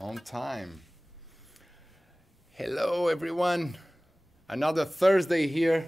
on time. Hello, everyone. Another Thursday here.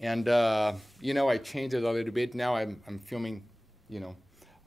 And, uh, you know, I changed it a little bit. Now I'm, I'm filming, you know,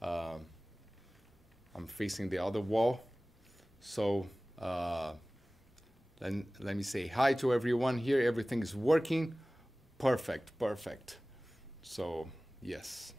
uh, I'm facing the other wall. So uh, let, let me say hi to everyone here. Everything is working. Perfect, perfect. So, yes.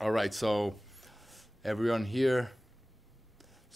All right, so everyone here.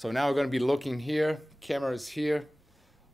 So now we're going to be looking here. Camera is here.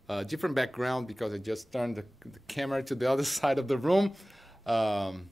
Uh, different background because I just turned the, the, camera to the other side of the room. Um,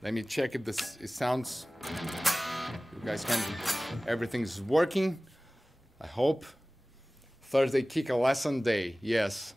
let me check if this it sounds. You guys can. Everything's working. I hope. Thursday Kiko lesson day. Yes.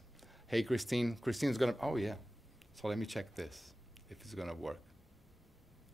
Hey, Christine. Christine's gonna. Oh yeah. So let me check this if it's gonna work.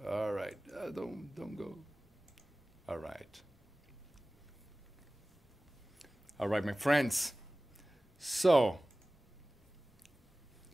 All right. Uh, don't don't go. All right. All right, my friends. So,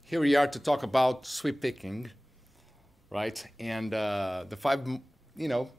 here we are to talk about sweep picking, right? And uh, the five, you know,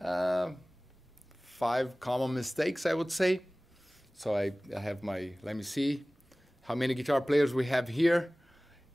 uh, five common mistakes, I would say. So I, I have my, let me see how many guitar players we have here.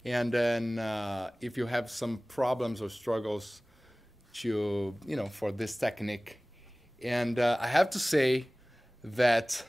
And then uh, if you have some problems or struggles to, you know, for this technique. And uh, I have to say that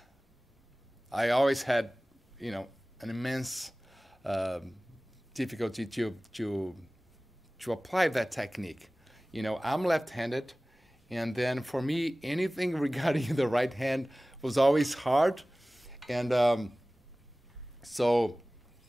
I always had, you know, an immense um, difficulty to, to, to apply that technique. You know, I'm left-handed, and then for me, anything regarding the right hand was always hard. And um, so,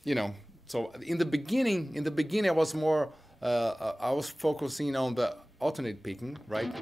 you know, so in the beginning, in the beginning, I was more, uh, I was focusing on the alternate picking, right?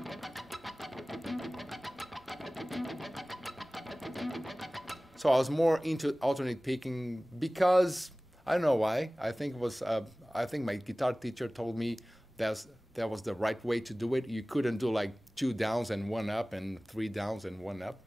So I was more into alternate picking because I don't know why. I think it was uh, I think my guitar teacher told me that that was the right way to do it. You couldn't do like two downs and one up and three downs and one up.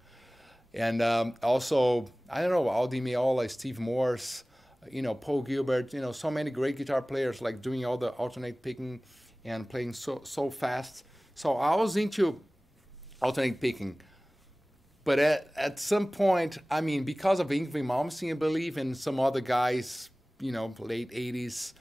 And um, also I don't know Al Di Meola, Steve Morse, you know Paul Gilbert, you know so many great guitar players like doing all the alternate picking and playing so so fast. So I was into alternate picking. But at, at some point, I mean, because of Yngwie Malmsteen, I believe, and some other guys, you know, late 80s,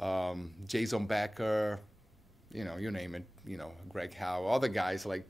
um, Jason Becker, you know, you name it, you know, Greg Howe, other guys like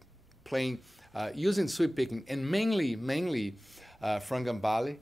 playing, uh, using sweep picking, and mainly, mainly uh, Frank Gambale,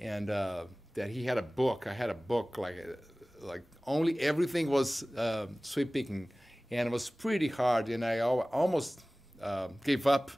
and uh, that he had a book. I had a book like, uh, like only everything was uh, sweep picking, and it was pretty hard, and I almost uh, gave up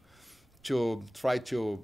to try to,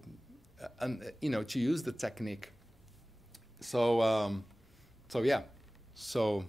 uh, you know, to use the technique. So, um, so yeah, so,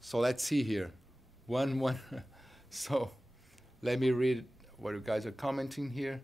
so let's see here. One, one, so let me read what you guys are commenting here.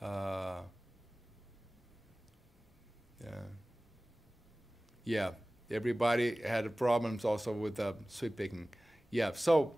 Uh, yeah. Yeah, everybody had problems also with the uh, sweep picking. Yeah, so,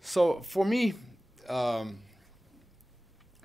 so for me, um,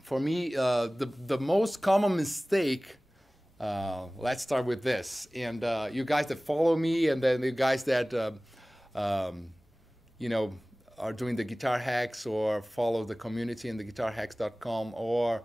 for me, uh, the, the most common mistake, uh, let's start with this. And uh, you guys that follow me, and then the guys that, uh, um, you know, are doing the guitar hacks or follow the community in the guitarhacks.com or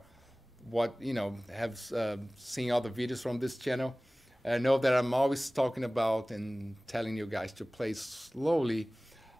what, you know, have uh, seen other videos from this channel. I know that I'm always talking about and telling you guys to play slowly.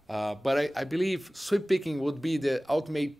Uh, but I, I, believe sweep picking would be the ultimate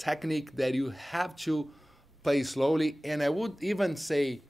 technique that you have to play slowly. And I would even say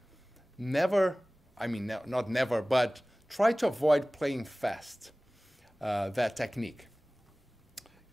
never, I mean, no, not never, but try to avoid playing fast, uh, that technique.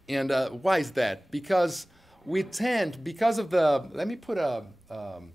And uh, why is that? Because we tend, because of the, let me put a, um,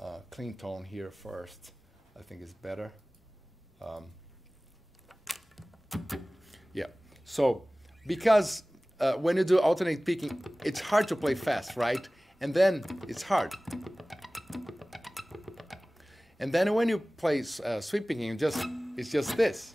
a clean tone here first. I think it's better. Um, yeah. So because uh, when you do alternate picking, it's hard to play fast, right? And then it's hard. And then when you play uh, sweep picking, just it's just this.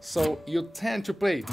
So you tend to play.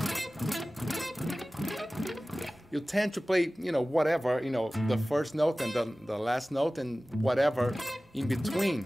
You tend to play, you know, whatever, you know, the first note and the, the last note and whatever in between.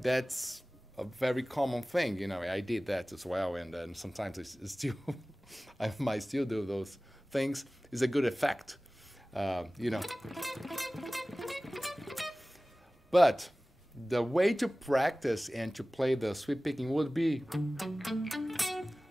That's a very common thing, you know. I did that as well, and sometimes it's, it's still I might still do those things, is a good effect. uh, you know. But the way to practice and to play the sweep picking would be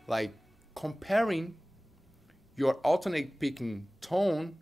like comparing your alternate picking tone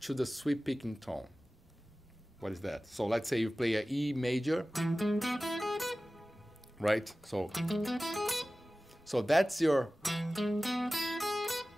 to the sweep picking tone. What is that? So let's say you play a E major, right? So, so that's your,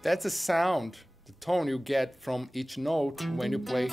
that's the sound, the tone you get from each note when you play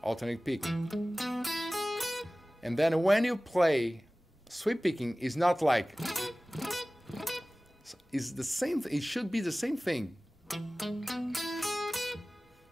alternate picking. And then when you play sweep picking, it's not like, it's the same, it should be the same thing.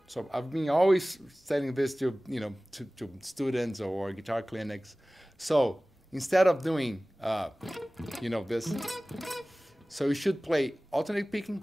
So I've been always telling this to you know to, to students or guitar clinics. So instead of doing uh, you know this, so you should play alternate picking,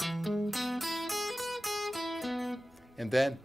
and then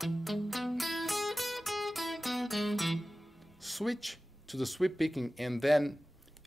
switch to the sweep picking, and then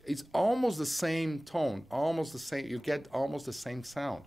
it's almost the same tone, almost the same. You get almost the same sound.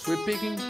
Sweep picking,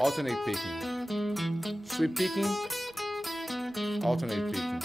alternate picking. Sweep picking, alternate picking.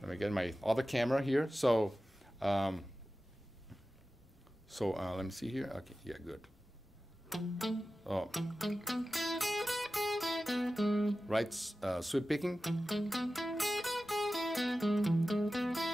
Let me get my other camera here. So, um, so uh, let me see here. Okay, yeah, good. Oh. Right, uh, sweep picking,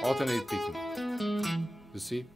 alternate picking. You see?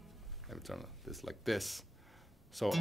Let me turn this like this. So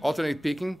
alternate picking,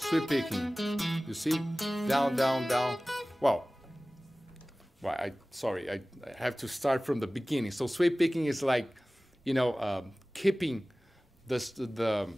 sweep picking. You see, down, down, down. Wow. Well, I sorry, I, I have to start from the beginning. So sweep picking is like, you know, um, keeping the the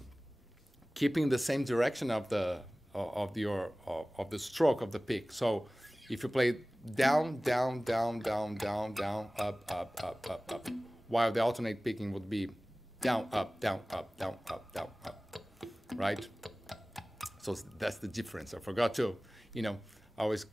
keeping the same direction of the of your of the stroke of the pick. So if you play down, down, down, down, down, down, up, up, up, up, up, while the alternate picking would be down, up, down, up, down, up, down, up, right? So that's the difference. I forgot to, you know, always,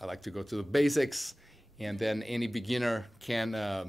I like to go to the basics, and then any beginner can uh,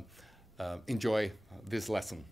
uh, enjoy this lesson.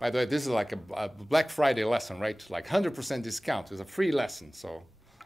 By the way, this is like a, a Black Friday lesson, right? Like 100% discount. It's a free lesson. So,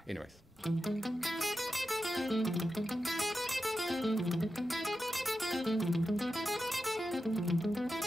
anyways.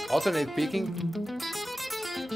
Alternate picking,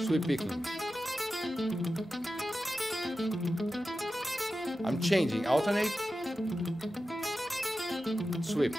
sweep picking. I'm changing alternate, sweep.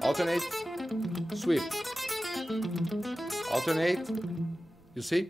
Alternate, sweep. Alternate, you see?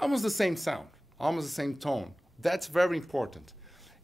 Almost the same sound, almost the same tone. That's very important.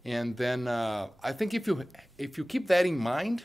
And then uh, I think if you if you keep that in mind,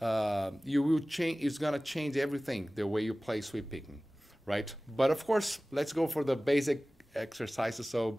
uh, you will change. It's gonna change everything the way you play sweep picking, right? But of course, let's go for the basic exercises. So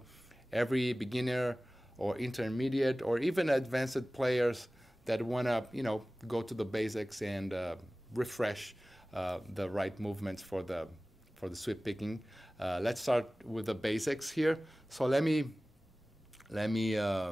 every beginner or intermediate or even advanced players that wanna you know go to the basics and uh, refresh uh, the right movements for the for the sweep picking. Uh, let's start with the basics here. So let me let me, uh,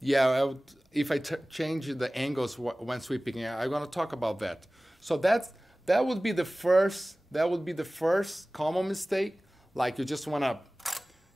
yeah, would, if I change the angles when sweeping, I'm to talk about that. So that's, that would be the first, that would be the first common mistake. Like you just want to,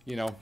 you know,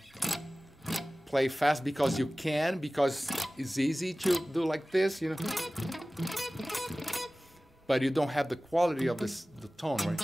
play fast because you can, because it's easy to do like this, you know. But you don't have the quality of this, the tone, right?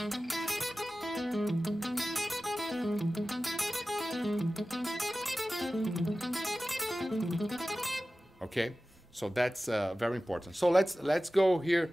Okay, so that's uh, very important. So let's let's go here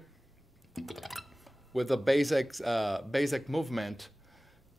with the basic uh, basic movement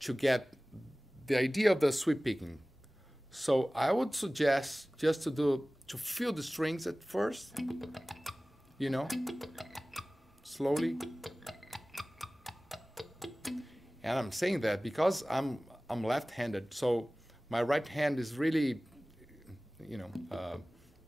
to get the idea of the sweep picking. So I would suggest just to do to feel the strings at first, you know, slowly. And I'm saying that because I'm I'm left-handed, so my right hand is really, you know. Uh,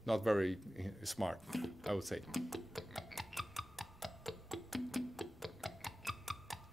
not very smart, I would say.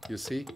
You see?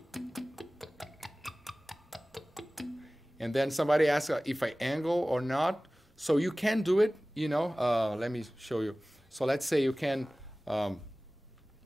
And then somebody asks uh, if I angle or not. So you can do it, you know. Uh, let me show you. So let's say you can um,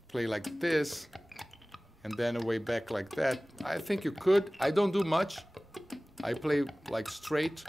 play like this, and then away back like that. I think you could. I don't do much. I play like straight.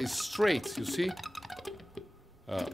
It's straight, you see? Uh,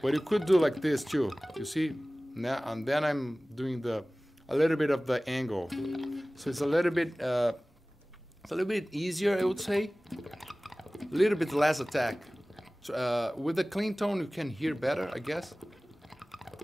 but you could do like this too, you see? Now, and then I'm doing the a little bit of the angle. So it's a little bit, uh, it's a little bit easier, I would say. A little bit less attack. So, uh, with the clean tone, you can hear better, I guess.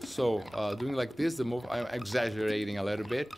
So uh, doing like this, the move, I'm exaggerating a little bit,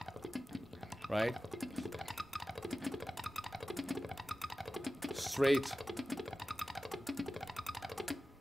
right? Straight.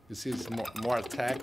You see, it's more, more attack.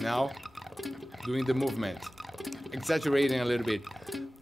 Now, doing the movement, exaggerating a little bit.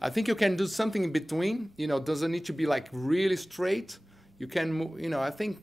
I think you can do something in between. You know, doesn't need to be like really straight. You can move. You know, I think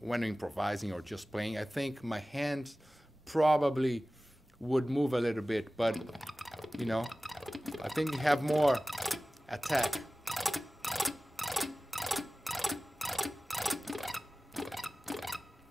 when improvising or just playing, I think my hands probably would move a little bit, but you know, I think you have more attack.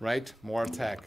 Right? More attack.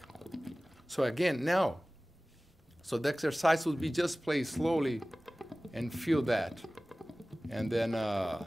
So again, now, so the exercise would be just play slowly and feel that. And then uh,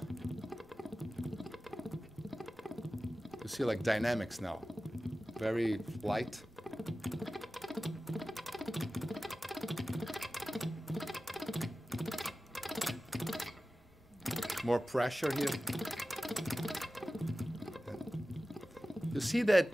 you see like dynamics now. Very light. More pressure here. You see that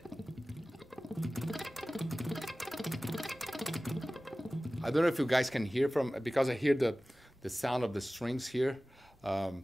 I don't know if you guys can hear from because I hear the the sound of the strings here. Um,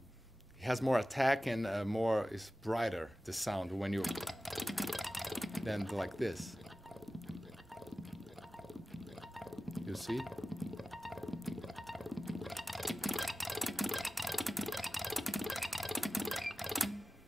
it has more attack and uh, more is brighter the sound when you than like this. You see?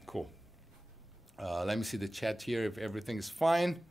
Cool. Uh, let me see the chat here if everything is fine.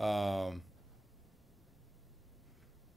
Um,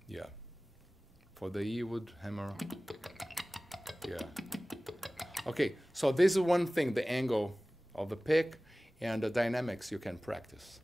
yeah. For the E wood hammer. Yeah. Okay, so this is one thing, the angle of the pick and the dynamics you can practice.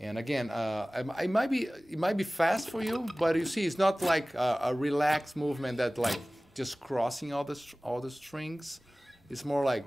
And again, uh, it might be it might be fast for you, but you see, it's not like a, a relaxed movement that like just crossing all the all the strings. It's more like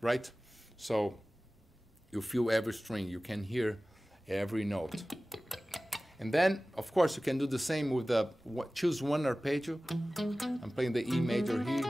right. So you feel every string, you can hear every note. And then, of course, you can do the same with the, choose one arpeggio. I'm playing the E major here.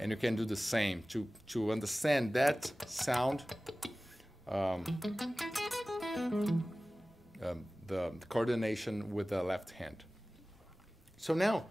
And you can do the same to, to understand that sound. Um, um, the coordination with the left hand. So now,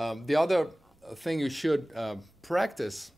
um, the other thing you should uh, practice,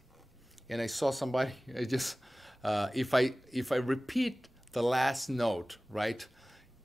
and I saw somebody, I just, uh, if I if I repeat the last note, right?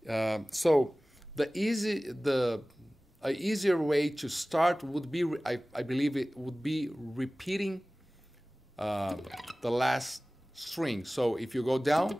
Uh, so the easy the a easier way to start would be I, I believe it would be repeating uh, the last string. So if you go down,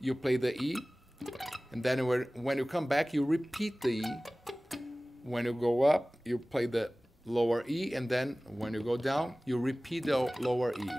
you play the E, and then when you come back, you repeat the E. When you go up, you play the lower E, and then when you go down, you repeat the lower E.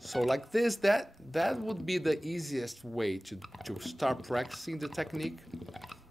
So like this, that, that would be the easiest way to, to start practicing the technique.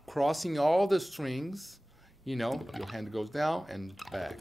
Crossing all the strings, you know, your hand goes down and back.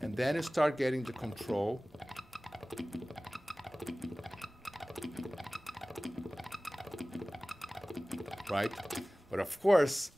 And then you start getting the control. Right? But of course,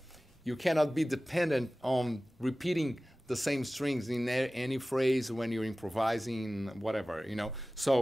you cannot be dependent on repeating the same strings in any phrase when you're improvising, whatever, you know. So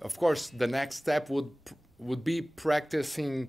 of course, the next step would would be practicing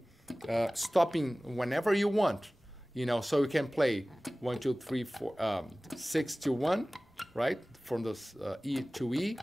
uh, stopping whenever you want. You know, so you can play one, two, three, four, um, six to one, right, from the uh, E to E,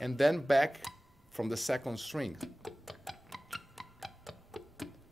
and then back from the second string,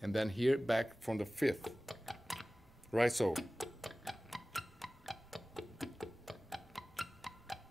and then here back from the fifth, right? So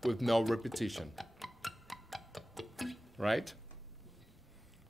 with no repetition, right?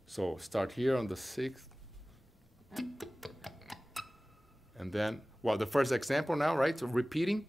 So start here on the sixth, and then, well, the first example now, right? So repeating.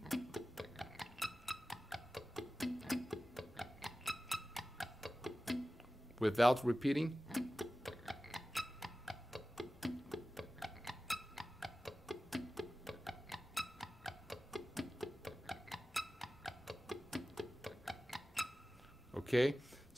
Without repeating.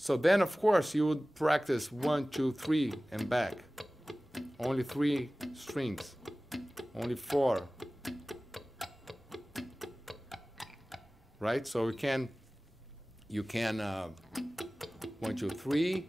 So then of course you would practice one, two, three, and back. Only three strings, only four. Right, so you can, you can, uh, one, two, three,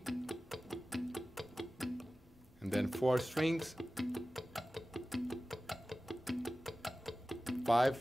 and then four strings, five,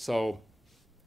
So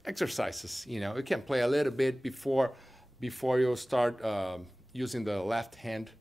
exercises, you know, you can play a little bit before, before you start uh, using the left hand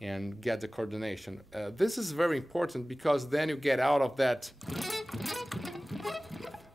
and get the coordination. Uh, this is very important because then you get out of that,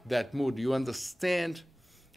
that mood. You understand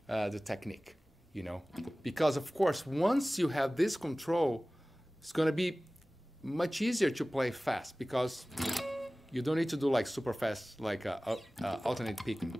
uh, the technique, you know, because of course, once you have this control, it's going to be much easier to play fast because you don't need to do like super fast, like uh, uh, alternate picking.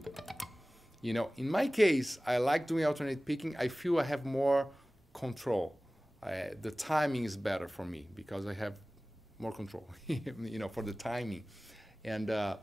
You know, in my case, I like doing alternate picking. I feel I have more control. I, the timing is better for me because I have more control, you know, for the timing. And, uh,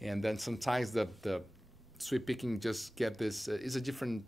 and then sometimes the, the sweep picking just get this, uh, is a different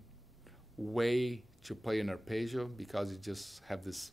way to play an arpeggio because you just have this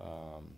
um,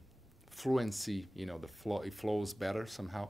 fluency, you know, the flow, it flows better somehow.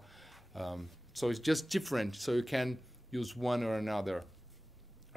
Um, so it's just different, so you can use one or another.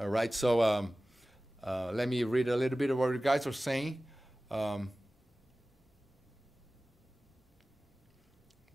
All right, so um, uh, let me read a little bit of what you guys are saying. Um,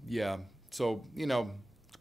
yeah, so, you know,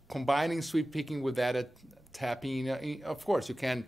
combining sweep picking with added tapping, uh, of course, you can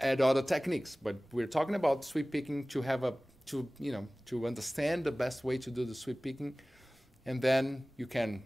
add other techniques, but we're talking about sweep picking to have a, to, you know, to understand the best way to do the sweep picking, and then you can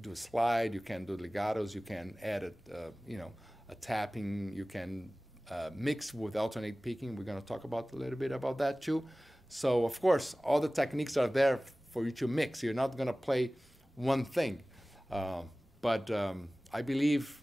do a slide, you can do legatos, you can add it, uh, you know, tapping, you can uh, mix with alternate picking. We're going to talk about a little bit about that too. So of course, all the techniques are there for you to mix. You're not going to play one thing, uh, but um, I believe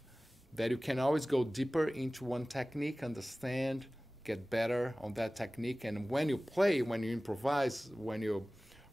that you can always go deeper into one technique, understand, get better on that technique, and when you play, when you improvise, when you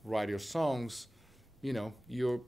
write your songs, you know, you're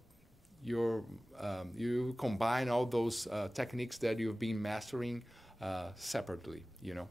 you um, you combine all those uh, techniques that you've been mastering uh, separately, you know.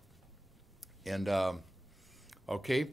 And um, okay,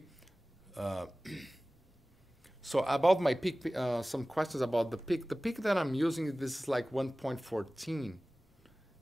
uh, so about my pick, uh, some questions about the pick. The pick that I'm using, this is like 1.14.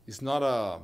It's not a.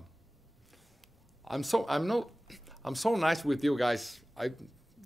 I'm so I'm no, I'm so nice with you guys. I,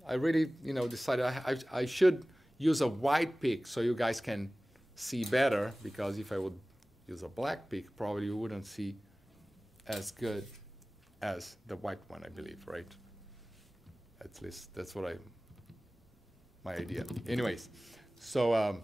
I really you know decided I I, I should use a white pick so you guys can see better because if I would use a black pick, probably you wouldn't see as good as the white one, I believe, right? At least that's what I, my idea. Anyways, so, um,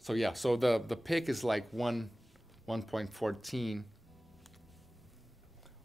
so yeah, so the, the pick is like one, 1.14.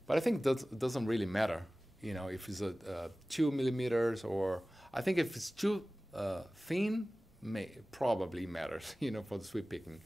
But I think that doesn't really matter, you know, if it's a, uh, two millimeters or, I think if it's too uh, thin, may probably matters, you know, for the sweep picking.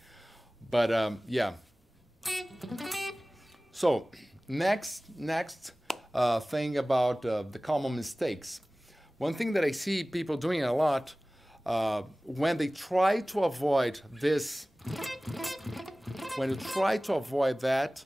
But um, yeah. So next, next uh, thing about uh, the common mistakes. One thing that I see people doing a lot uh, when they try to avoid this, when you try to avoid that,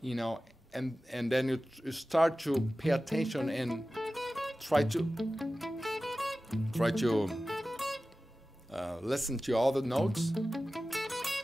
you know, and and then you, you start to pay attention and try to try to listen to all the notes,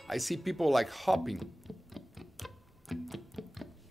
I see people like hopping,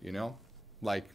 you know, like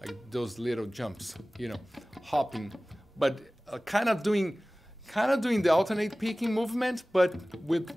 like those little jumps, you know, hopping, but uh, kind of doing kind of doing the alternate picking movement, but with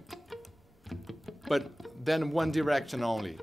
but then one direction only.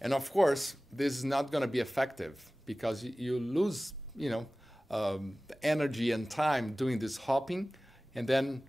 And of course, this is not going to be effective because you lose you know, um, energy and time doing this hopping, and then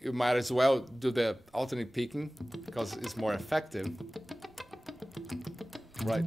you might as well do the alternate picking because it's more effective. Right.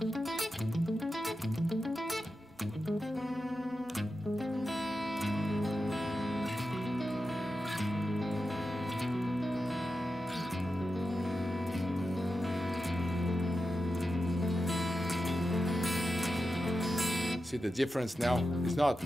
See the difference now? It's not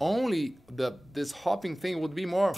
only the this hopping thing would be more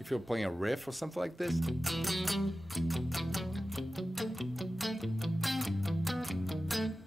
if you're playing a riff or something like this.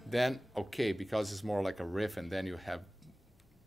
Then okay, because it's more like a riff and then you have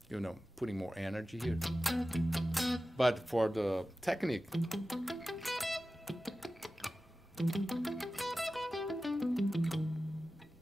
you know putting more energy here. But for the technique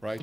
right?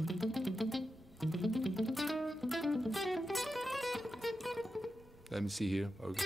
Let me see here. Okay.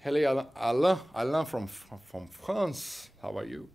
Hello, Alain. Alain from from France. How are you?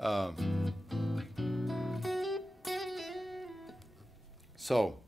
Um, so,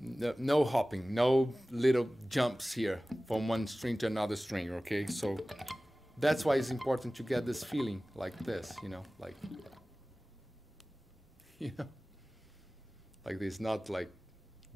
no, no hopping, no little jumps here from one string to another string. Okay, so that's why it's important to get this feeling like this, you know, like, you know, like this, not like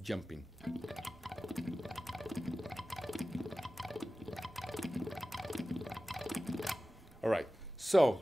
jumping. All right, so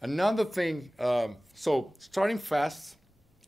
another thing, um, so starting fast,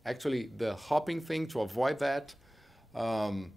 actually the hopping thing to avoid that. Um,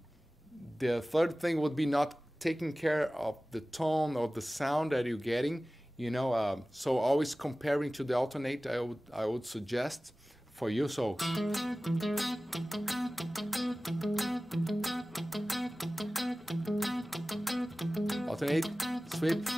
the third thing would be not taking care of the tone or the sound that you're getting. You know, um, so always comparing to the alternate, I would I would suggest for you. So. Alternate, sweep.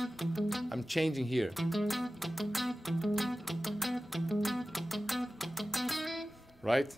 I'm changing here. Right?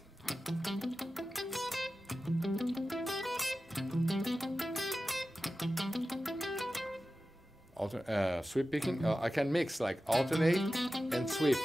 Uh, sweep picking. Uh, I can mix like alternate and sweep.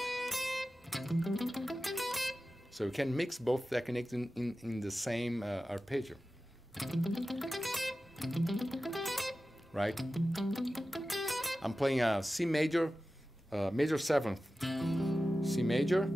So you can mix both techniques in, in, in the same uh, arpeggio. Right? I'm playing a C major, uh, major seventh. C major,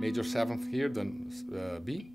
major seventh here, then uh, B.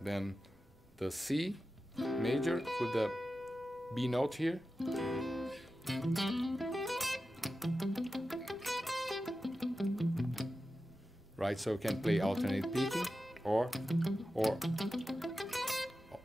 Then the C major with the B note here. Right, so you can play alternate picking or or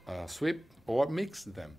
uh, sweep or mix them.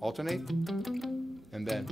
Alternate and then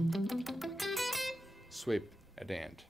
sweep at the end.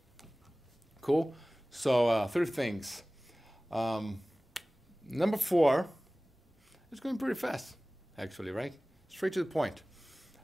Cool. So uh, three things. Um, number four, it's going pretty fast, actually, right? Straight to the point.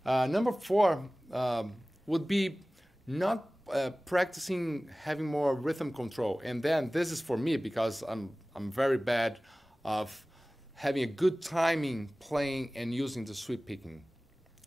Uh, number four um, would be not uh, practicing having more rhythm control. And then this is for me because I'm, I'm very bad of having a good timing playing and using the sweep picking.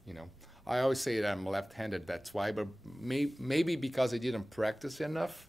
You know, I always say that I'm left-handed, that's why, but may, maybe because I didn't practice enough,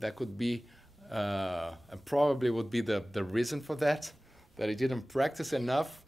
that could be, uh, and probably would be the, the reason for that, that I didn't practice enough,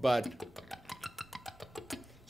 but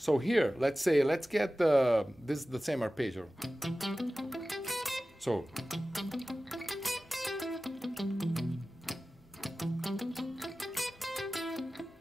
so here, let's say, let's get the, this is the same arpeggio. So.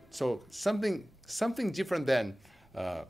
So something, something different than, uh,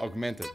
augmented.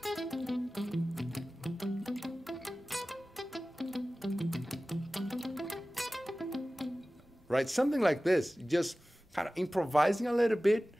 Right, something like this, just kind of improvising a little bit,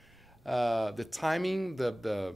uh, the timing, the the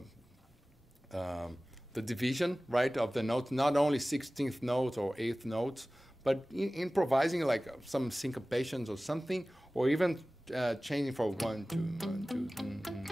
um, the division, right, of the notes, not only 16th notes or 8th notes, but improvising like some syncopations or something, or even uh, changing for one, two, one, two, mm, mm.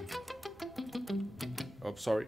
Oh, sorry.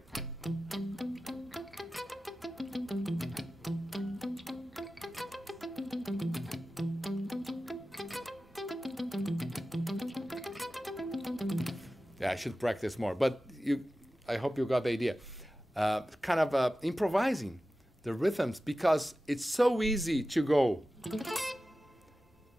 Yeah, I should practice more. But you, I hope you got the idea. Uh, kind of uh, improvising the rhythms because it's so easy to go.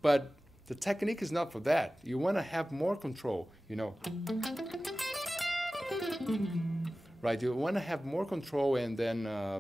But the technique is not for that. You want to have more control, you know. Right, you want to have more control and then uh,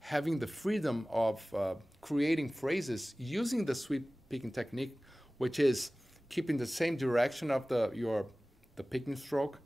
having the freedom of uh, creating phrases using the sweep picking technique, which is keeping the same direction of the your the picking stroke,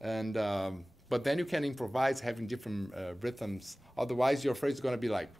and um, but then you can improvise having different uh, rhythms. Otherwise, your phrase is going to be like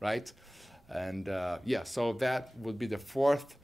right, and uh, yeah. So that would be the fourth.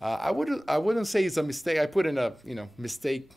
Uh, I wouldn't I wouldn't say it's a mistake. I put in a you know mistake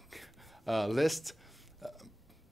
uh, list, uh,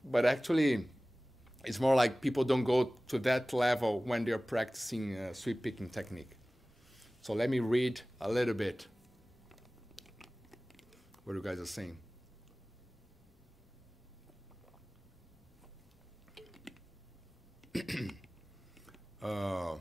but actually. It's more like people don't go to that level when they're practicing uh, sweep picking technique. So let me read a little bit what you guys are saying. uh,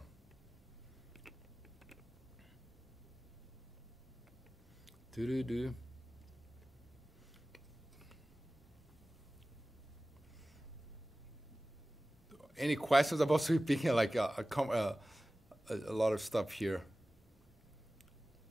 do do do. Any questions picking? Like a, a, a, a lot of stuff here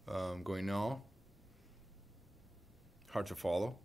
um, going on. Hard to follow,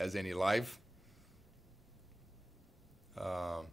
as any live. Um,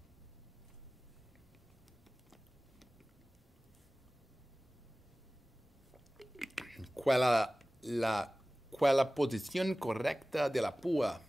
qual è la, quella posizione corretta della pua?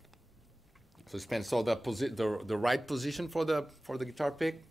So spend so the, the the right position for the for the guitar pick.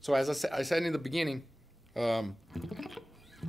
So as I, sa- I said in the beginning, um,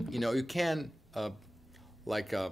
you know you can uh, like uh,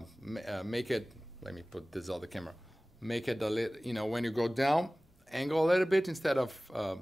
uh, make it. Let me put this on the camera. Make it a little. You know when you go down, angle a little bit instead of uh,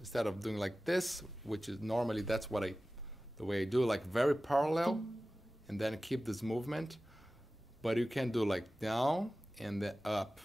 instead of doing like this, which is normally that's what I the way I do like very parallel, and then keep this movement. But you can do like down and then up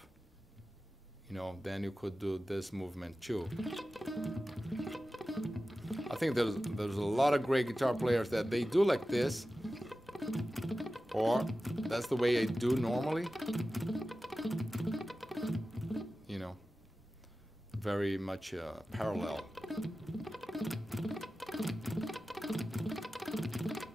you know, then you could do this movement too. I think there's there's a lot of great guitar players that they do like this, or that's the way I do normally. You know, very much uh, parallel.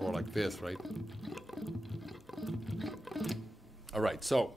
Or like this, right? All right, so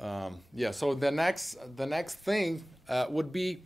um, yeah, so the next the next thing uh, would be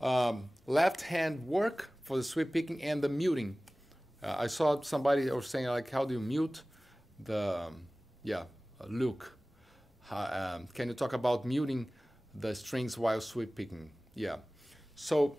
um, left hand work for the sweep picking and the muting. Uh, I saw somebody was saying like, how do you mute the um, yeah uh, Luke? Um, can you talk about muting the strings while sweep picking? Yeah, so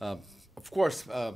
uh, of course uh,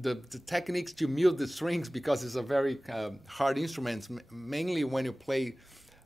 the, the techniques to mute the strings because it's a very um, hard instrument, mainly when you play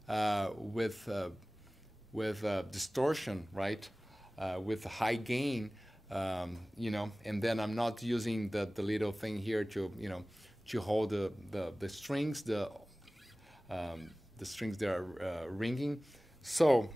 uh, with uh, with uh, distortion, right? Uh, with high gain, um, you know, and then I'm not using the, the little thing here to you know to hold the the, the strings, the um, the strings that are uh, ringing. So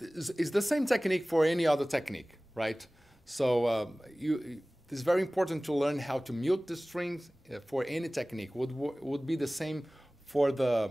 it's the same technique for any other technique, right? So um, you it's very important to learn how to mute the strings uh, for any technique. Would would be the same for the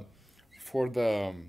for the um,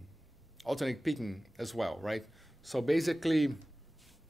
alternate picking as well, right? So basically,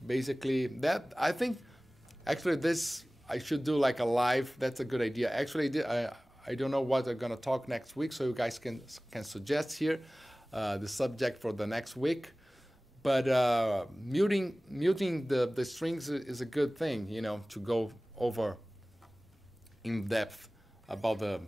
basically that I think actually this I should do like a live. That's a good idea. Actually, I I don't know what I'm gonna talk next week, so you guys can can suggest here uh, the subject for the next week. But uh, muting muting the the strings is a good thing, you know, to go over in depth about the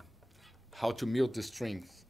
how to mute the strings.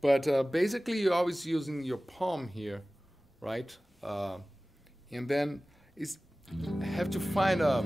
But uh, basically, you're always using your palm here, right? Uh, and then it's have to find a.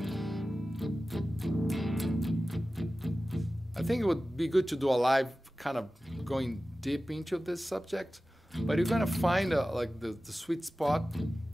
I think it would be good to do a live kind of going deep into this subject, but you're gonna find a, like the, the sweet spot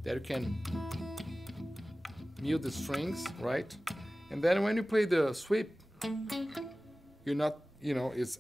that you can mute the strings, right? And then when you play the sweep, you're not, you know, it's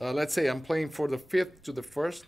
uh, let's say I'm playing for the fifth to the first.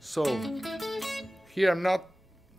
So here I'm not,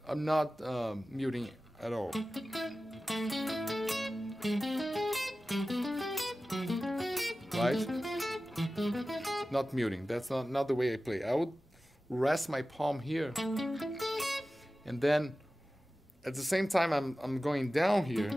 I'm not um, muting at all. Right? Not muting. That's not, not the way I play. I would rest my palm here. And then at the same time I'm, I'm going down here,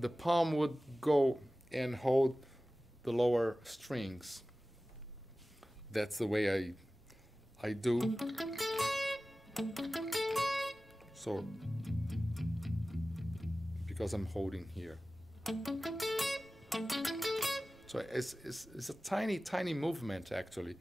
the palm would go and hold the lower strings. That's the way I, I do. So, because I'm holding here. So it's, it's, it's a tiny, tiny movement actually,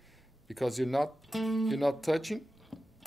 because you're not, you're not touching.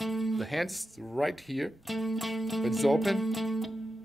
The hand's right here, it's open,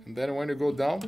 and then when you go down,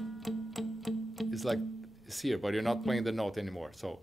it's like it's here, but you're not playing the note anymore. So,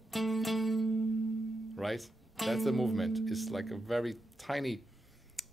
right? That's the movement. It's like a very tiny,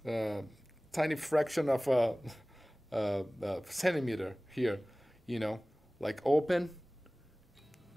uh, tiny fraction of a, a, a, centimeter here, you know, like open.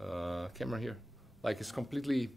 Uh, camera here, like it's completely,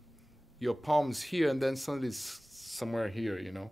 your palms here, and then suddenly it's somewhere here, you know.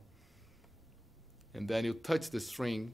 And then you touch the string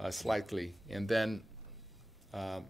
uh, slightly, and then uh,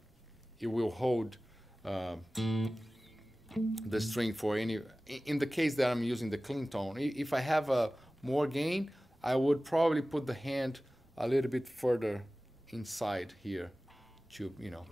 it will hold uh, the string for any, in the case that I'm using the clean tone. If I have a more gain, I would probably put the hand a little bit further inside here to, you know,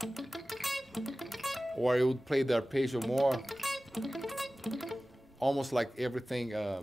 or it would play the arpeggio more, almost like everything, uh,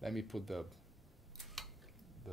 let me put the, the,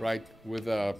right with a uh,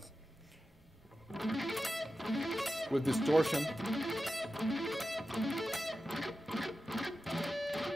with distortion.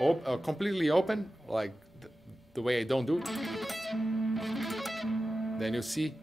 Op uh, completely open like th the way I don't do then you see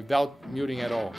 without muting at all.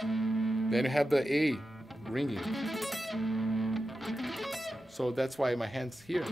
Then you have the A ringing. So that's why my hand's here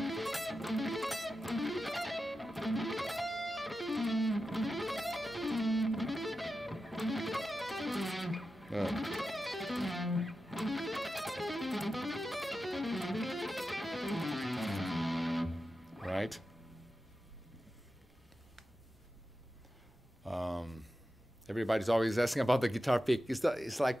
everybody's always asking about the guitar pick. It's, the, it's like,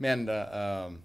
man, um,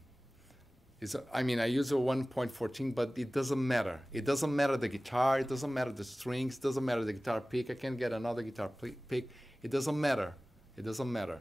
it's, I mean, I use a 1.14, but it doesn't matter. It doesn't matter the guitar, it doesn't matter the strings, it doesn't matter the guitar pick. I can get another guitar pick. It doesn't matter. It doesn't matter.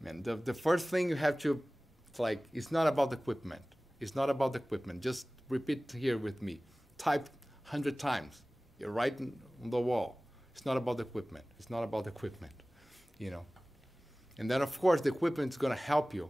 Man, the, the first thing you have to, like, it's not about the equipment. It's not about the equipment. Just repeat here with me. Type 100 times. You're right on the wall. It's not about the equipment. It's not about the equipment you know. And then, of course, the equipment is going to help you,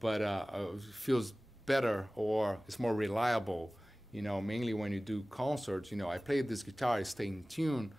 but uh, uh, feels better or it's more reliable, you know, mainly when you do concerts. You know, I play this guitar, I stay in tune,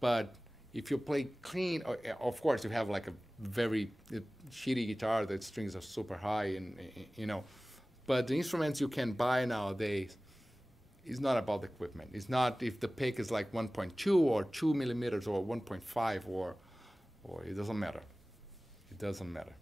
but if you play clean, uh, of course, you have like a very uh, shitty guitar that strings are super high, and you know, but the instruments you can buy nowadays is not about the equipment. It's not if the pick is like 1.2 or 2 millimeters or 1.5 or or it doesn't matter. It doesn't matter.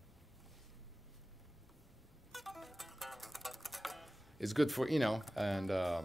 It's good for, you know, and um,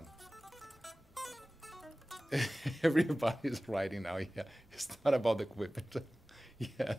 everybody's writing now, yeah. It's not about the equipment. yeah,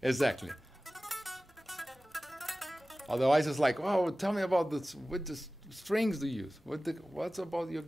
exactly. Otherwise, it's like, oh, tell me about this. What the strings do you use? What the, what's about your?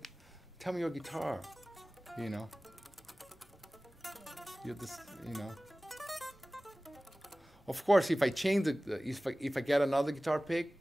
Tell me your guitar. You know. You just, you know. Of course, if I change the, if I, if I get another guitar pick,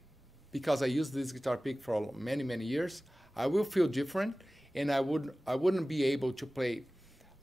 because I used this guitar pick for many, many years, I will feel different and I, would, I wouldn't be able to play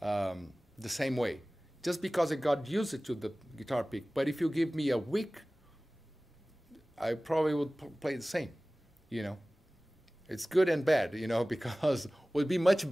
um, the same way just because I got used to the guitar pick. But if you give me a week, I probably would play the same, you know. It's good and bad, you know, because would be much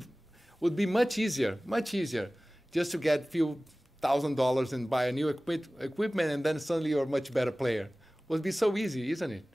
would be much easier, much easier just to get few thousand dollars and buy a new equip equipment and then suddenly you're a much better player. Would be so easy, isn't it?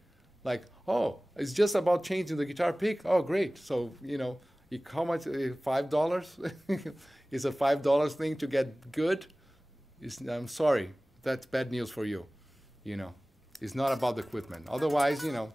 Like, oh, it's just about changing the guitar pick. Oh, great. So, you know, how much? Uh, five dollars? is a five dollars thing to get good? It's, I'm sorry, that's bad news for you. You know, it's not about the equipment. Otherwise, you know,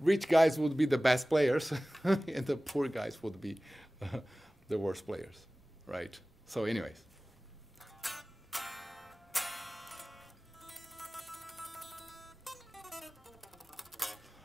rich guys would be the best players, and the poor guys would be the worst players, right? So, anyways.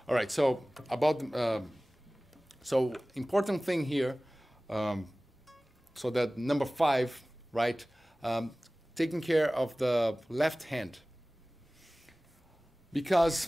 All right, so about, um, so important thing here, um, so that number five, right, um, taking care of the left hand. Because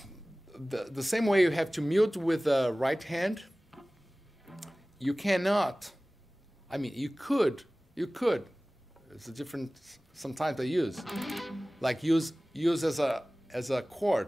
the, the same way you have to mute with the right hand, you cannot, I mean, you could, you could, it's a different, sometimes I use, like use, use as a, as a chord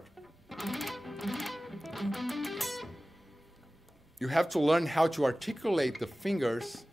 you have to learn how to articulate the fingers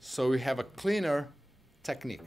so you have a cleaner technique.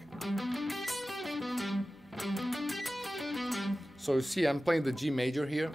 So you see I'm playing the G major here.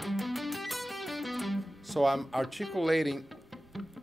So I'm articulating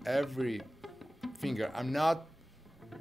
every finger. I'm not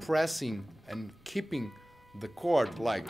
pressing and keeping the chord like.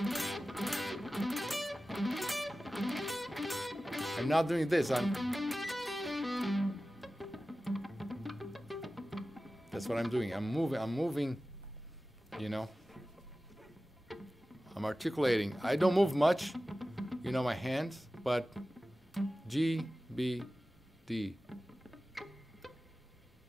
I'm not doing this. I'm That's what I'm doing. I'm moving. I'm moving. You know. I'm articulating. I don't move much. You know my hands, but G B D.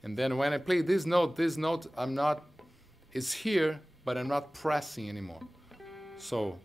And then when I play this note, this note I'm not. It's here, but I'm not pressing anymore. So,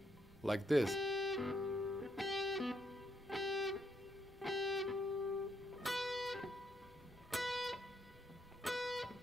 like this.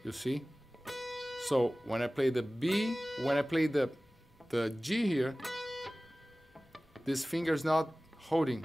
You see? So when I play the B, when I play the, the G here, this finger is not holding.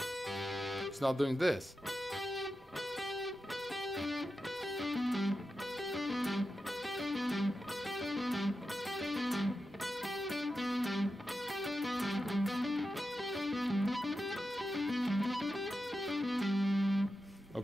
It's not doing this.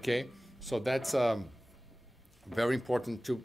Okay, so that's um, very important to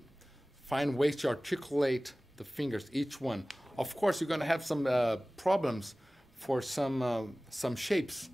find ways to articulate the fingers, each one. Of course, you're going to have some uh, problems for some, uh, some shapes.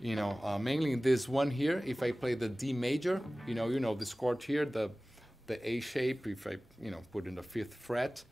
You know, uh, mainly this one here, if I play the D major, you know, you know this chord here, the, the A shape, if I, you know, put in the fifth fret,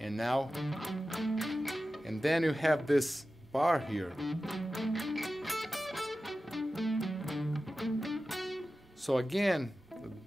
and now, and then you have this bar here. So again,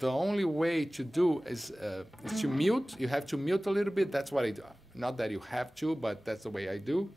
the only way to do is, uh, is to mute. You have to mute a little bit. That's what I do. Not that you have to, but that's the way I do.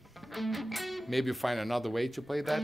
Maybe you find another way to play that.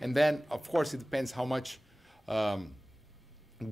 And then, of course, it depends how much um,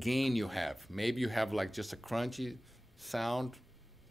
gain you have. Maybe you have like just a crunchy sound,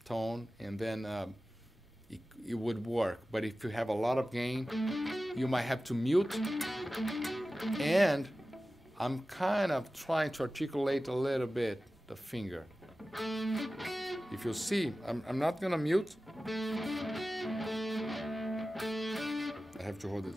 tone, and then um, it, it would work. But if you have a lot of gain, you might have to mute and I'm kind of trying to articulate a little bit the finger. If you see, I'm, I'm not gonna mute. I have to hold it.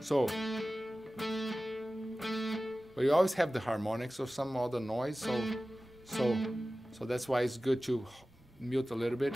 So, but you always have the harmonics or some other noise, so, so, so that's why it's good to mute a little bit.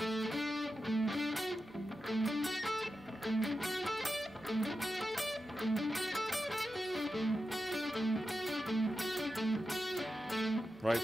Right?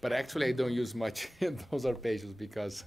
But actually, I don't use much those arpeggios because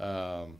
um,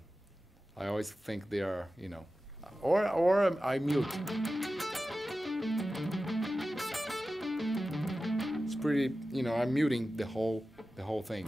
I always think they are, you know, or or I mute. It's pretty, you know, I'm muting the whole the whole thing.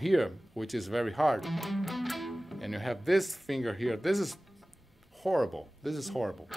Here, which is very hard. And you have this finger here. This is horrible. This is horrible.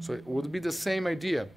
So it would be the same idea.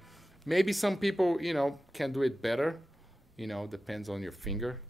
Maybe some people, you know, can do it better. You know, depends on your finger.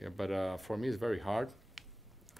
Yeah, but uh, for me, it's very hard.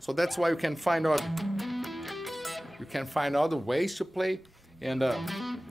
So that's why you can find out you can find other ways to play, and uh,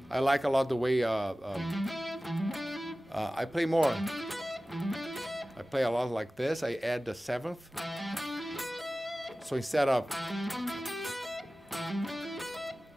I like a lot the way uh, um, uh, I play more. I play a lot like this. I add the seventh. So instead of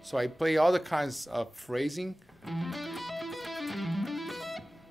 so I play other kinds of phrasing.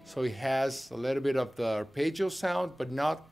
So it has a little bit of the arpeggio sound, but not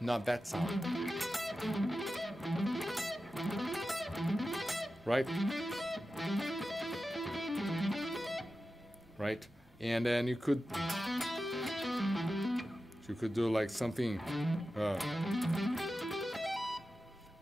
not that sound. Right? Right? And then you could you could do like something uh,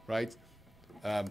right? Um,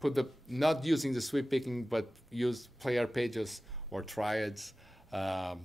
put the not using the sweep picking, but use play arpeggios or triads, um,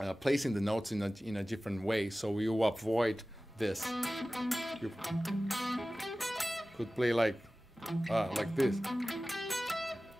uh, placing the notes in a in a different way, so you avoid this. You could play like uh, like this,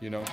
you know,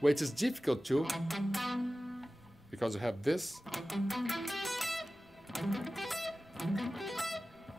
which is difficult too, because you have this.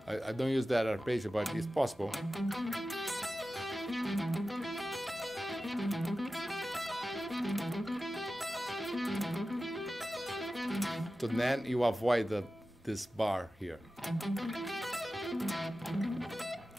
I, I don't use that arpeggio, but it's possible. So then you avoid the, this bar here.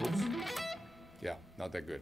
Oops. Yeah, not that good.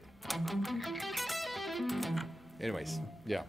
Anyways, yeah.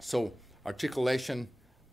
So articulation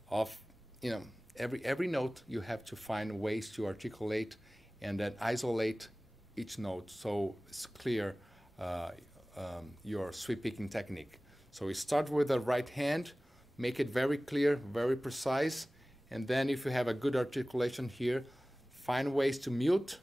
of, you know, every, every note you have to find ways to articulate and then isolate each note so it's clear uh, um, your sweep picking technique. So we start with the right hand, make it very clear, very precise, and then if you have a good articulation here, find ways to mute.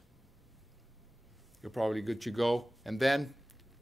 You're probably good to go. And then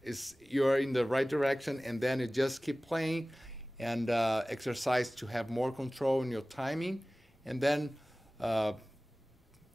is you're in the right direction, and then you just keep playing and uh, exercise to have more control in your timing. And then uh,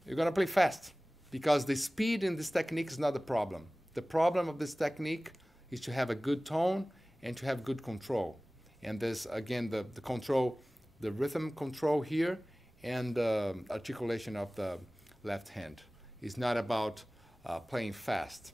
you're going to play fast because the speed in this technique is not the problem. The problem of this technique is to have a good tone and to have good control. And there's, again, the, the control, the rhythm control here and uh, articulation of the left hand. It's not about uh, playing fast.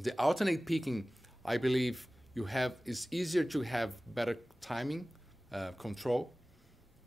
The alternate picking, I believe, you have it's easier to have better timing uh, control,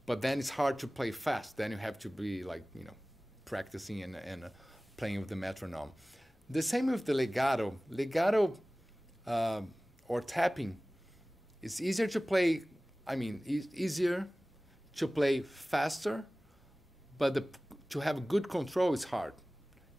but then it's hard to play fast. Then you have to be like you know practicing and, and uh, playing with the metronome. The same with the legato. Legato um, or tapping, it's easier to play. I mean, e easier to play faster, but the, to have good control is hard.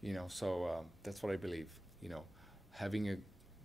You know, so uh, that's what I believe. You know, having a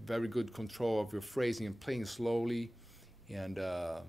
very good control of your phrasing and playing slowly and uh,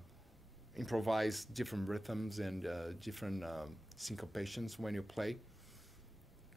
improvise different rhythms and uh, different um, syncopations when you play.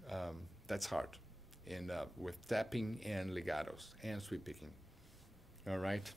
Um, that's hard. And uh, with tapping and legatos and sweep picking. All right.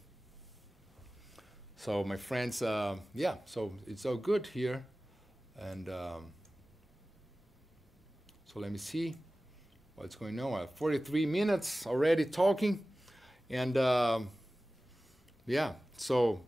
So my friends, uh, yeah, so it's all good here. And um, so let me see what's going on. 43 minutes already talking. And um, yeah, so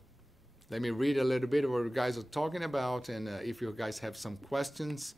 let me read a little bit of what you guys are talking about, and uh, if you guys have some questions,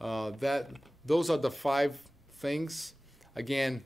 uh, that those are the five things. Again,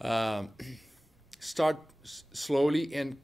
um, start slowly, and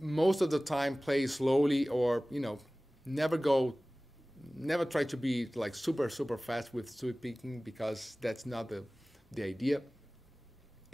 most of the time play slowly, or you know, never go, never try to be like super super fast with sweep picking because that's not the the idea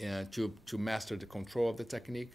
and to, to master the control of the technique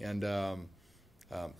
and um, um,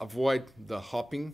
avoid the hopping,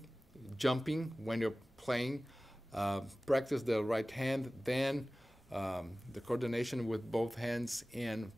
jumping when you're playing. Uh, practice the right hand, then um, the coordination with both hands and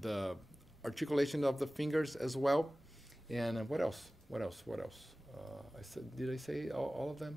the articulation of the fingers as well. And uh, what else? What else? What else? Uh, I said, did I say all, all of them?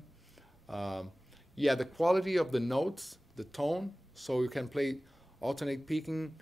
Um, yeah, the quality of the notes, the tone, so you can play alternate picking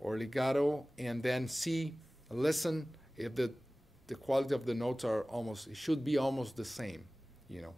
or legato, and then see, listen if the the quality of the notes are almost it should be almost the same, you know.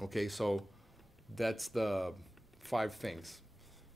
Okay, so that's the five things.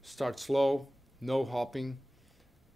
Start slow, no hopping,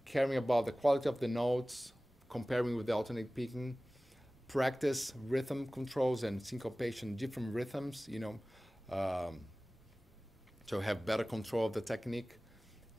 caring about the quality of the notes, comparing with the alternate picking, practice rhythm controls and syncopation, different rhythms, you know, um, to have better control of the technique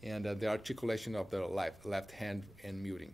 and uh, the articulation of the left, left hand and muting.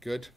Good.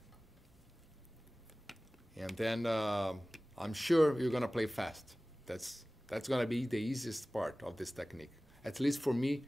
And then uh, I'm sure you're gonna play fast. That's that's gonna be the easiest part of this technique. At least for me,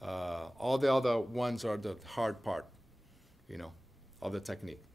uh, all the other ones are the hard part, you know, of the technique.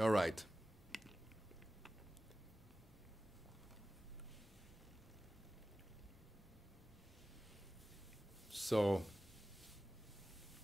All right. So,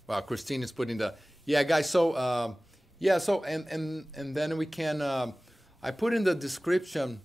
well, Christine is putting the, yeah, guys, so, um, yeah, so, and, and, and then we can, um, I put in the description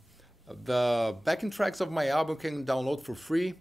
the backing tracks of my album can download for free.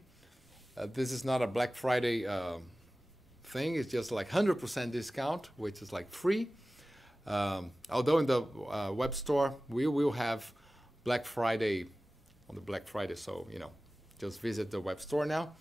Uh, this is not a Black Friday uh, thing, it's just like 100% discount, which is like free. Um, although in the uh, web store, we will have Black Friday on the Black Friday, so you know, just visit the web store now.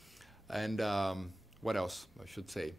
And um, what else I should say?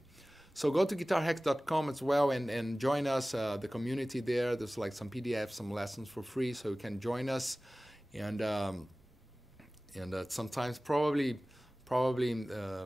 So go to guitarhacks.com as well and, and join us, uh, the community there. There's like some PDFs, some lessons for free, so you can join us. And um, and uh, sometimes probably probably uh,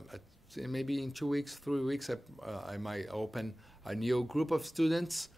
maybe in two weeks, three weeks, I, uh, I might open a new group of students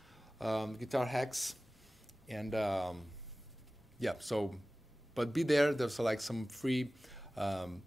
um, guitar hacks, and um, yeah. So, but be there. There's like some free um,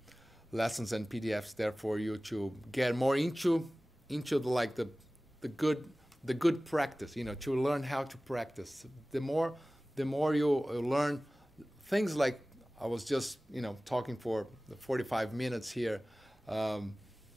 lessons and PDFs there for you to get more into into the, like the the good the good practice. You know, to learn how to practice. The more the more you learn things like I was just you know talking for 45 minutes here. Um,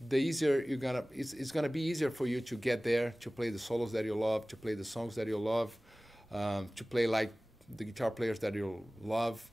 the easier you're gonna it's, it's gonna be easier for you to get there to play the solos that you love to play the songs that you love um, to play like the guitar players that you love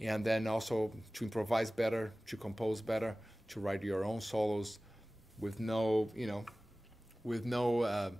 and then also to improvise better to compose better to write your own solos with no you know with no uh,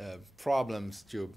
uh, problems to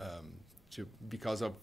um, to because of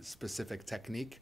specific technique.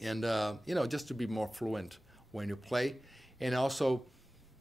And uh, you know just to be more fluent when you play and also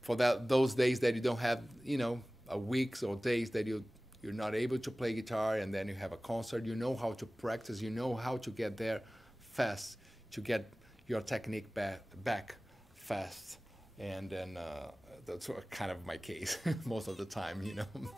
for that those days that you don't have you know a weeks or days that you you're not able to play guitar and then you have a concert you know how to practice you know how to get there fast to get your technique back back fast. And then uh, that's kind of my case most of the time you know?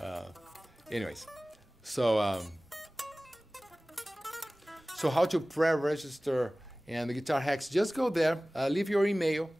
Uh, anyways so um, so how to pre-register and the guitar hacks just go there uh, leave your email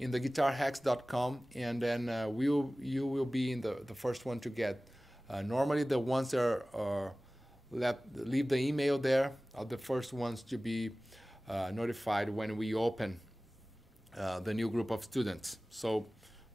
in the guitarhacks.com and then uh, we'll, you will be in the, the first one to get. Uh, normally the ones that are, are let, leave the email there are the first ones to be uh, notified when we open uh, the new group of students. So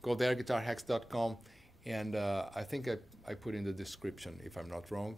go there guitarhacks.com and uh, i think I, I put in the description if i'm not wrong.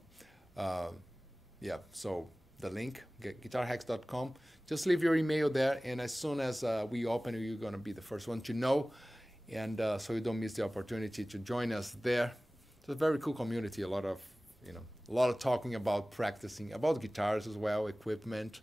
Yeah so the link, guitarhacks.com. Just leave your email there, and as soon as uh, we open, you're going to be the first one to know, and uh, so you don't miss the opportunity to join us there. It's a very cool community. A lot of, you know, a lot of talking about practicing, about guitars as well, equipment,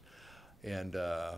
and uh,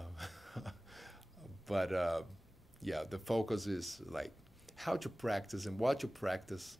but uh, yeah, the focus is like how to practice and what to practice,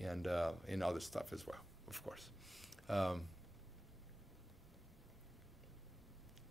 and uh, and other stuff as well, of course. Um,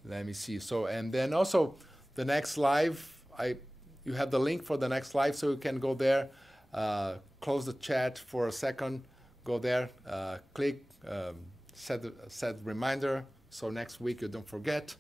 let me see. So, and then also the next live, I, you have the link for the next live, so you can go there, uh, close the chat for a second, go there, uh, click, um, set, set reminder, so next week you don't forget.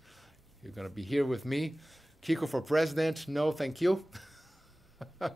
You're gonna be here with me. Kiko for president, no thank you. uh,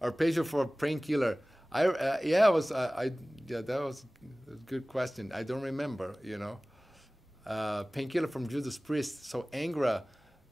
Arpeggio for Painkiller. I, uh, yeah, was, uh, I, yeah, that was a good question. I don't remember, you know uh, Painkiller from Judas Priest. So Angra,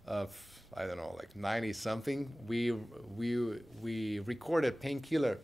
uh, I don't know, like 90 something, we, we, we recorded Painkiller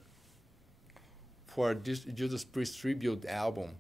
for Judas Priest tribute album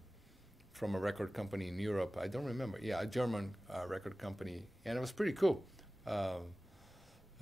from a record company in Europe. I don't remember. Yeah, a German uh, record company. And it was pretty cool. Um,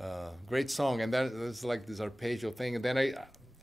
uh, great song. And then it's like this arpeggio thing. And then I,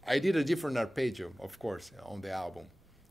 I did a different arpeggio, of course, on the album.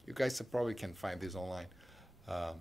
You guys probably can find this online. Um,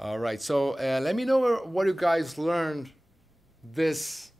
all right, so uh, let me know what you guys learned this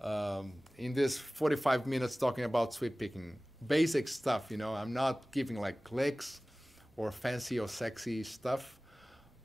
um, in this 45 minutes talking about sweep picking, basic stuff. You know, I'm not giving like clicks or fancy or sexy stuff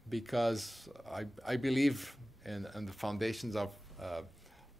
because I, I believe in, in the foundations of uh,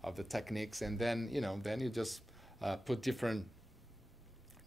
of the techniques, and then you know, then you just uh, put different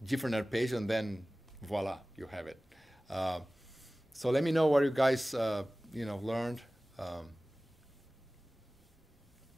different arpeggios, and then voila, you have it. Uh, so let me know what you guys uh, you know learned um,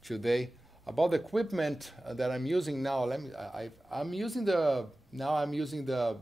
today about the equipment uh, that I'm using now. Let me I, I am using the now I'm using the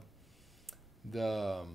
the um,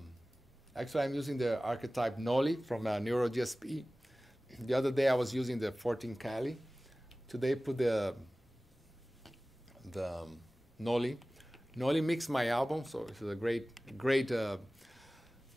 actually I'm using the archetype Nolly from uh, Neural DSP. The other day I was using the Fortin Cali. Today put the the um, Nolly. Nolly mixed my album, so he's a great great uh,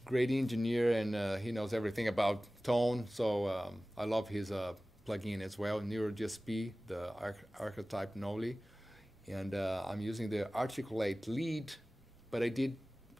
great engineer and uh, he knows everything about tone. So um, I love his uh, plugin as well, Neural DSP, the arch archetype Nolly. And uh, I'm using the Articulate lead, but I did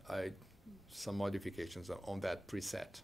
I, some modifications on that preset.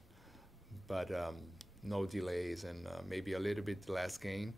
But um, no delays and uh, maybe a little bit less gain.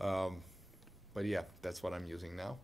Um, but yeah, that's what I'm using now.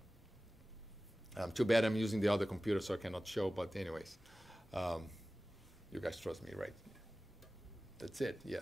Um, too bad I'm using the other computer so I cannot show, but anyways. Um, you guys trust me, right? That's it, yeah.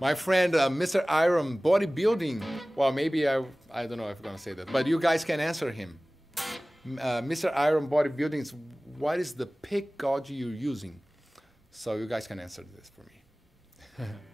My friend, uh, Mr. Iron Bodybuilding. Well, maybe I, I don't know if I'm gonna say that, but you guys can answer him. Uh, Mr. Iron Bodybuilding, what is the pick gauge you're using? So you guys can answer this for me.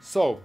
So,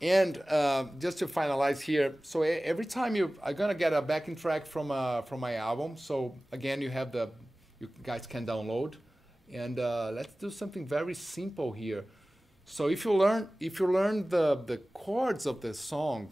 and uh, just to finalize here, so every time you are gonna get a backing track from uh, from my album. So again, you have the you guys can download, and uh, let's do something very simple here. So if you learn if you learn the the chords of the song,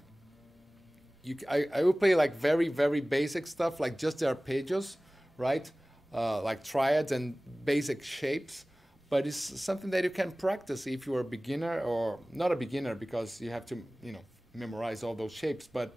you I, I will play like very very basic stuff like just the arpeggios, right? Uh, like triads and basic shapes but it's something that you can practice if you're a beginner or not a beginner because you have to, you know, memorize all those shapes, but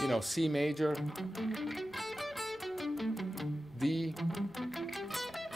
you know, C major, D,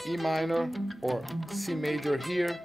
E minor, or C major here,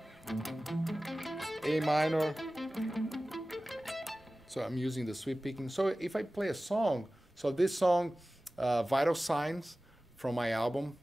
A minor. So I'm using the sweep picking. So if I play a song, so this song, uh, Vital Signs from my album,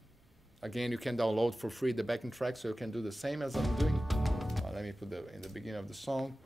Again, you can download for free the backing track, so you can do the same as I'm doing. Uh, let me put the in the beginning of the song.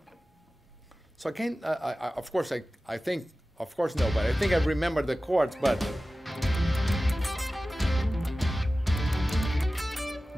So I can, uh, I, I, of course, I, I think, of course, no, but I think I remember the chords, but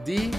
D,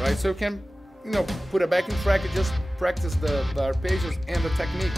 right? So you can, you know, put a backing track and just practice the, the arpeggios and the technique.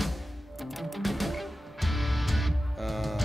Uh,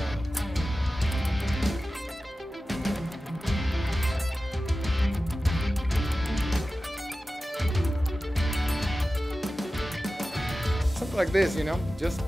something like this, you know, just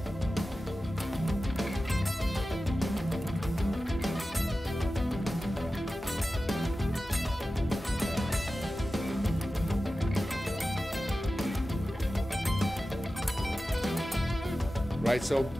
right so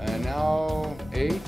and now eight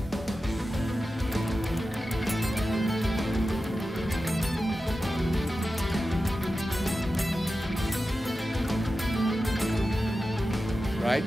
right?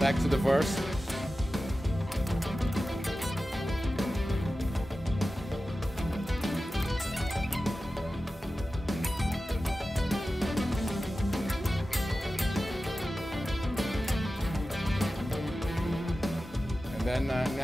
Back to the verse.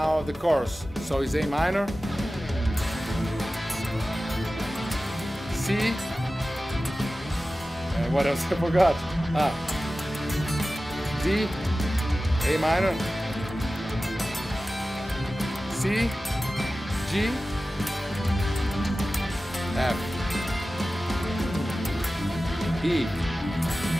Now the chorus. So it's A minor, C, and what else I forgot? Ah. D, A minor, C, G, F, E.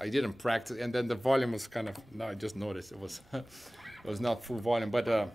I, didn't practice, and then the volume was kind of. No, I just noticed it was, it was not full volume. But uh,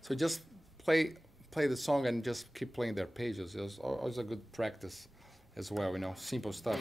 so just play play the song and just keep playing the arpeggios. It was always a good practice, as well. You know, simple stuff.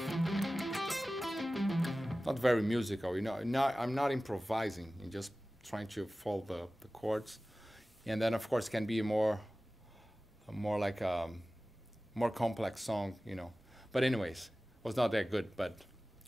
Not very musical. You know, not, I'm not improvising. I'm just trying to follow the, the chords, and then of course can be more, more like a um, more complex song. You know, but anyways was not that good, but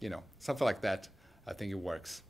you know, something like that, I think it works.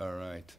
All right.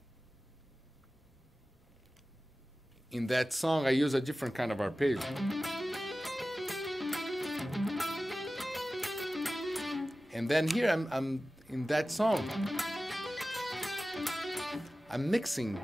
In that song, I use a different kind of arpeggio. And then here I'm, I'm in that song. I'm mixing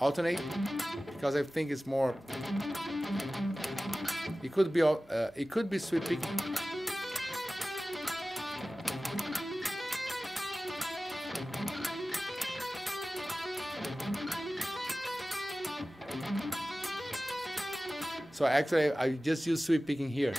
alternate because I think it's more it could be, uh, it could be sweep picking. So actually, I just use sweep picking here.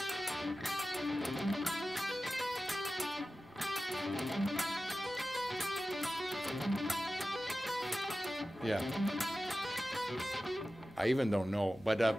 Yeah. I even don't know, but uh,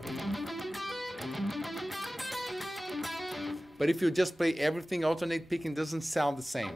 But if you just play everything alternate picking, doesn't sound the same.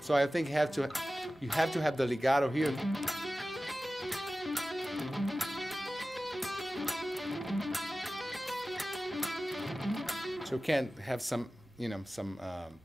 So I think you have to, you have to have the legato here. So you can have some, you know, some um,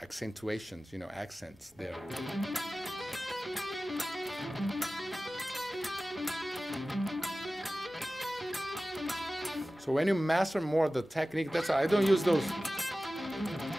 accentuations, you know, accents there. So when you master more the technique, that's I don't use those.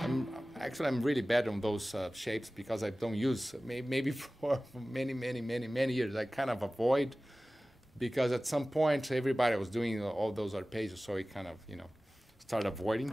I'm, actually, I'm really bad on those uh, shapes because I don't use. Maybe for many, many, many, many years, I kind of avoid because at some point everybody was doing all those arpeggios, so I kind of, you know, start avoiding.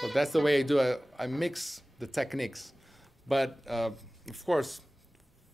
So that's the way I do it. I mix the techniques. But uh, of course,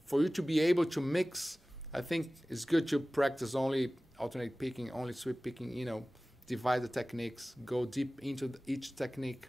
for you to be able to mix, I think it's good to practice only alternate picking, only sweep picking, you know, divide the techniques, go deep into the, each technique,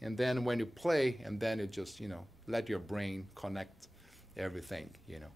and then when you play, and then you just, you know, let your brain connect everything, you know.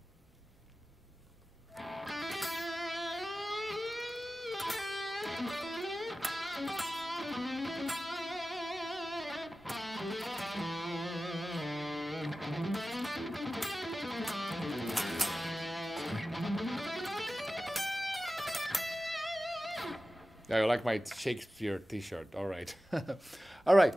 I like my Shakespeare T-shirt. All right, all right,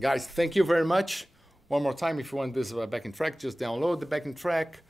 guys. Thank you very much. One more time, if you want this uh, backing track, just download the backing track,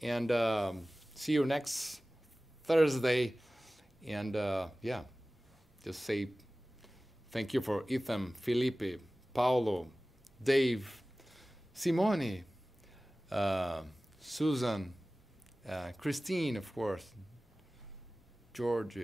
and um, see you next Thursday. And uh, yeah, just say thank you for Ethan, Felipe, Paulo, Dave, Simone, uh, Susan, uh, Christine, of course, George.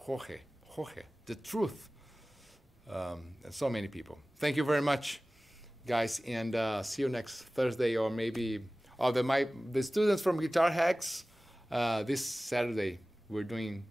Jorge, Jorge, the truth. Um, and so many people. Thank you very much, guys, and uh, see you next Thursday or maybe oh, the, my, the students from Guitar Hacks uh, this Saturday we're doing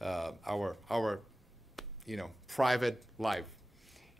uh, our our you know private live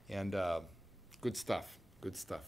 and uh, good stuff, good stuff.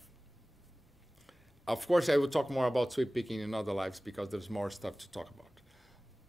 Of course, I will talk more about sweep picking in other lives because there's more stuff to talk about.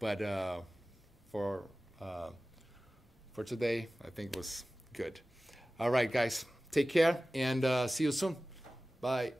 But uh, for uh, for today. I think was good. All right, guys, take care and uh, see you soon. Bye.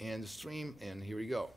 And stream, and here we go.